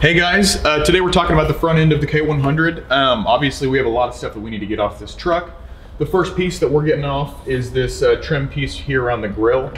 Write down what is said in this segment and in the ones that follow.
Hey guys, uh, today we're talking about the front end of the K100. Um, obviously we have a lot of stuff that we need to get off this truck. The first piece that we're getting off is this uh, trim piece here around the grill.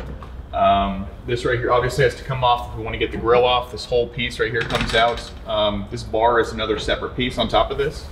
Um, this right here obviously has to come off if we want to get the grill off. This whole piece right here comes out. Um, this bar is another separate piece on top of this.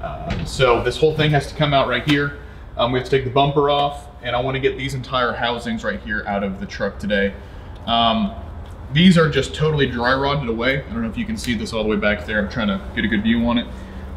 Uh, so this whole thing has to come out right here. Um, we have to take the bumper off and I want to get these entire housings right here out of the truck today. Um, these are just totally dry rotted away. I don't know if you can see this all the way back there. I'm trying to get a good view on it.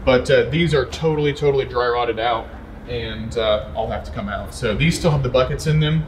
But uh, these are totally, totally dry rotted out and uh, all have to come out. So these still have the buckets in them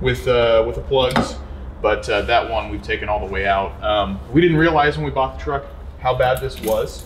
with, uh, with the plugs, but uh, that one we've taken all the way out. Um, we didn't realize when we bought the truck how bad this was,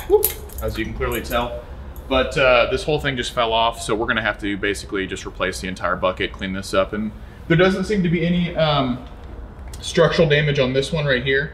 as you can clearly tell. But uh, this whole thing just fell off, so we're gonna have to basically just replace the entire bucket, clean this up, and there doesn't seem to be any um, structural damage on this one right here.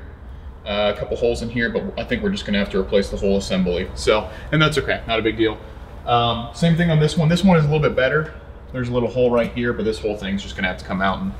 Uh, a couple holes in here, but I think we're just gonna have to replace the whole assembly. So, and that's okay, not a big deal. Um, same thing on this one. This one is a little bit better. There's a little hole right here, but this whole thing's just gonna have to come out and,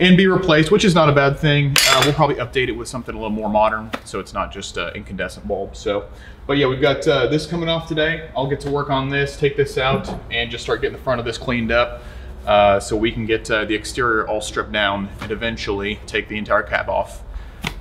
and be replaced, which is not a bad thing. Uh, we'll probably update it with something a little more modern, so it's not just uh, incandescent bulb. So, but yeah, we've got uh, this coming off today. I'll get to work on this, take this out, and just start getting the front of this cleaned up. Uh, so we can get uh, the exterior all stripped down and eventually take the entire cab off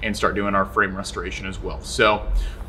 and start doing our frame restoration as well. So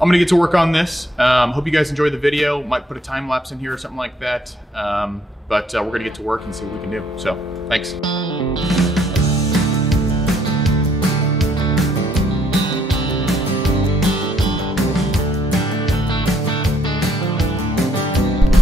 I'm gonna get to work on this. Um, hope you guys enjoy the video. Might put a time lapse in here or something like that. Um, but uh, we're gonna get to work and see what we can do. So thanks.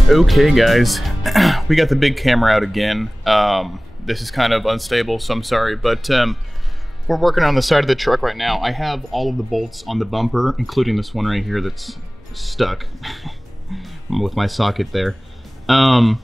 Okay guys, we got the big camera out again. Um, this is kind of unstable, so I'm sorry, but um, we're working on the side of the truck right now. I have all of the bolts on the bumper, including this one right here that's stuck with my socket there. Um,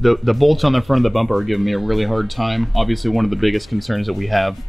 the, the bolts on the front of the bumper are giving me a really hard time. Obviously, one of the biggest concerns that we have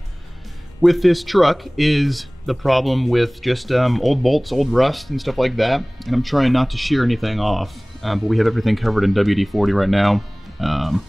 with this truck is the problem with just um, old bolts, old rust and stuff like that. And I'm trying not to shear anything off um, but we have everything covered in WD-40 right now. Um,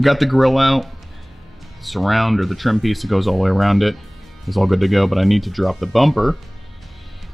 got the grill out, surround or the trim piece that goes all the way around it is all good to go, but I need to drop the bumper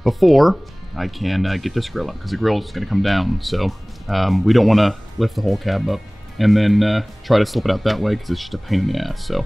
before I can uh, get this grill up because the grill is going to come down. So um, we don't want to lift the whole cab up and then uh, try to slip it out that way because it's just a pain in the ass. So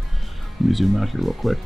let me zoom out here real quick.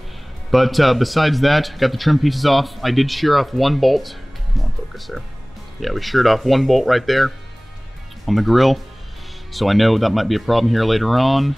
But uh, besides that, got the trim pieces off. I did shear off one bolt. Come on, focus there. Yeah, we sheared off one bolt right there on the grill. So I know that might be a problem here later on.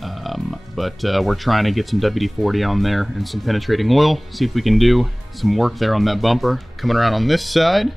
Um, but uh, we're trying to get some WD-40 on there and some penetrating oil. See if we can do some work there on that bumper. Coming around on this side,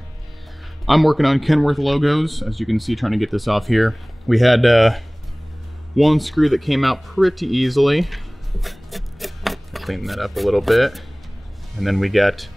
I'm working on Kenworth logos. As you can see, trying to get this off here. We had uh, one screw that came out pretty easily. Clean that up a little bit. And then we got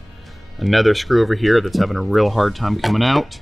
another screw over here that's having a real hard time coming out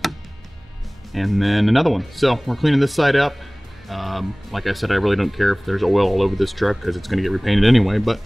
and then another one. So we're cleaning this side up. Um, like I said, I really don't care if there's oil all over this truck because it's going to get repainted anyway, but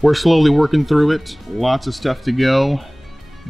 we're slowly working through it. Lots of stuff to go.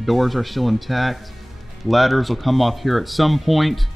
Doors are still intact. Ladders will come off here at some point,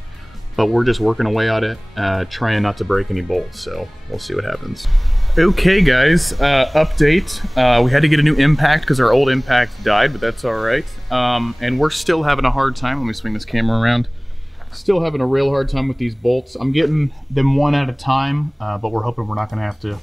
but we're just working away at it, uh, trying not to break any bolts, so we'll see what happens. Okay guys, uh, update. Uh, we had to get a new impact because our old impact died, but that's all right. Um, and we're still having a hard time. Let me swing this camera around. Still having a real hard time with these bolts. I'm getting them one at a time, uh, but we're hoping we're not gonna have to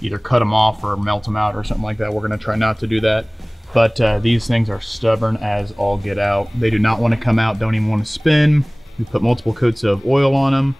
either cut them off or melt them out or something like that. We're gonna try not to do that. But uh, these things are stubborn as all get out. They do not wanna come out, don't even wanna spin. We put multiple coats of oil on them.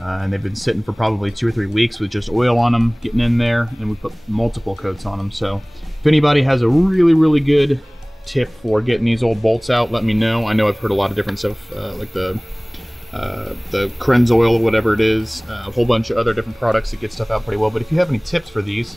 Uh, and they've been sitting for probably two or three weeks with just oil on them getting in there and we put multiple coats on them so if anybody has a really really good tip for getting these old bolts out, let me know. I know I've heard a lot of different stuff, uh, like the uh, the Crenzoil or whatever it is, uh, a whole bunch of other different products that get stuff out pretty well. But if you have any tips for these,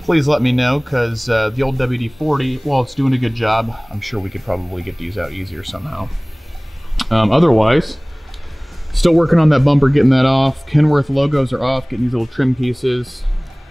please let me know because uh, the old WD-40, while it's doing a good job, I'm sure we could probably get these out easier somehow. Um, otherwise, still working on that bumper, getting that off. Kenworth logos are off, getting these little trim pieces.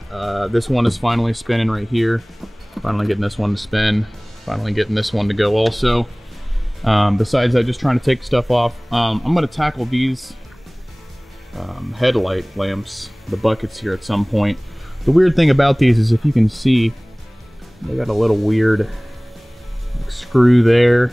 Uh, this one is finally spinning right here. Finally getting this one to spin. Finally getting this one to go also. Um, besides that, just trying to take stuff off. Um, I'm going to tackle these um, headlight lamps, the buckets here at some point. The weird thing about these is if you can see, they got a little weird screw there.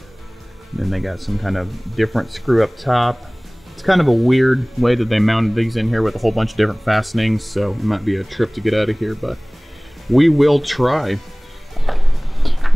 Then they got some kind of different screw up top. It's kind of a weird way that they mounted these in here with a whole bunch of different fastenings, so it might be a trip to get out of here, but we will try.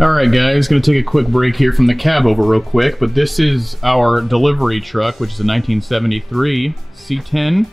All right, guys, gonna take a quick break here from the cab over real quick, but this is our delivery truck, which is a 1973 C10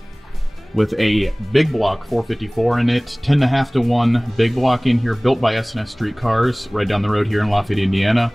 with a big block 454 in it, 10 and a half to one big block in here, built by S&S Streetcars, right down the road here in Lafayette, Indiana.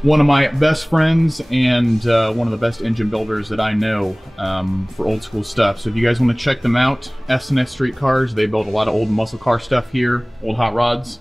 One of my best friends and uh, one of the best engine builders that I know um, for old school stuff. So if you guys want to check them out, S&S Streetcars, they build a lot of old muscle car stuff here, old hot rods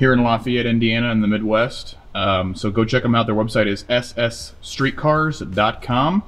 here in Lafayette, Indiana, in the Midwest. Um, so go check them out. Their website is ssstreetcars.com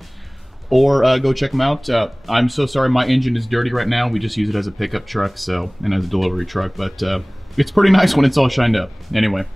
or uh, go check them out. Uh, I'm so sorry my engine is dirty right now. We just use it as a pickup truck, so and as a delivery truck, but uh, it's pretty nice when it's all shined up. Anyway,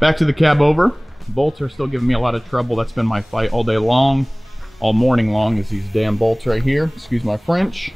back to the cab over. Bolts are still giving me a lot of trouble. That's been my fight all day long, all morning long. Is these damn bolts right here? Excuse my French.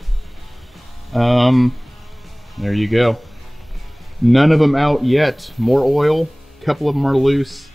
Um, there you go. None of them out yet. More oil. A couple of them are loose.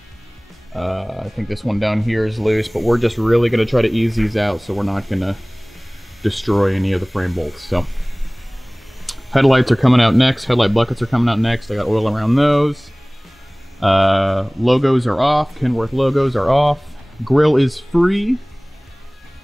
Uh, I think this one down here is loose, but we're just really going to try to ease these out so we're not going to destroy any of the frame bolts. So headlights are coming out next. Headlight buckets are coming out next. I got oil around those. Uh, logos are off. Kenworth logos are off. Grill is free.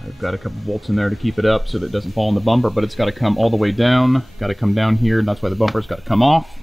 I've got a couple bolts in there to keep it up so that it doesn't fall in the bumper, but it's got to come all the way down. Got to come down here, and that's why the bumper's got to come off.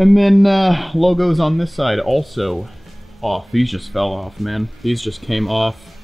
And then uh, logos on this side also off. These just fell off, man. These just came off,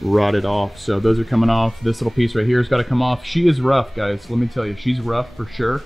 rotted off. So those are coming off. This little piece right here has got to come off. She is rough, guys. Let me tell you, she's rough for sure.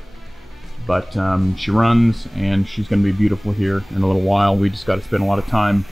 But um, she runs, and she's going to be beautiful here in a little while. We just got to spend a lot of time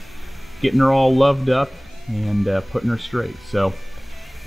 getting her all loved up and uh, putting her straight. So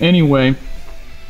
anyway,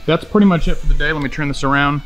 that's pretty much it for the day. Let me turn this around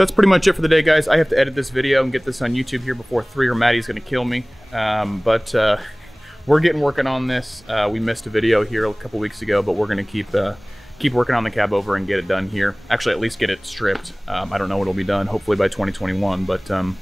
that's pretty much it for the day, guys. I have to edit this video and get this on YouTube here before three or Maddie's gonna kill me. Um, but uh, we're getting working on this. Uh, we missed a video here a couple weeks ago, but we're gonna keep uh, keep working on the cab over and get it done here. Actually, at least get it stripped. Um, I don't know when it'll be done. Hopefully by 2021, but um,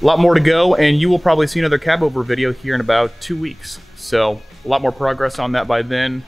a lot more to go, and you will probably see another cab over video here in about two weeks. So a lot more progress on that by then.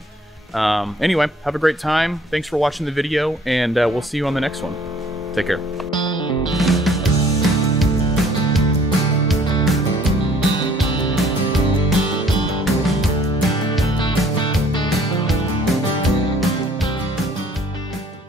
Um, anyway, have a great time. Thanks for watching the video, and uh, we'll see you on the next one. Take care. Thank you.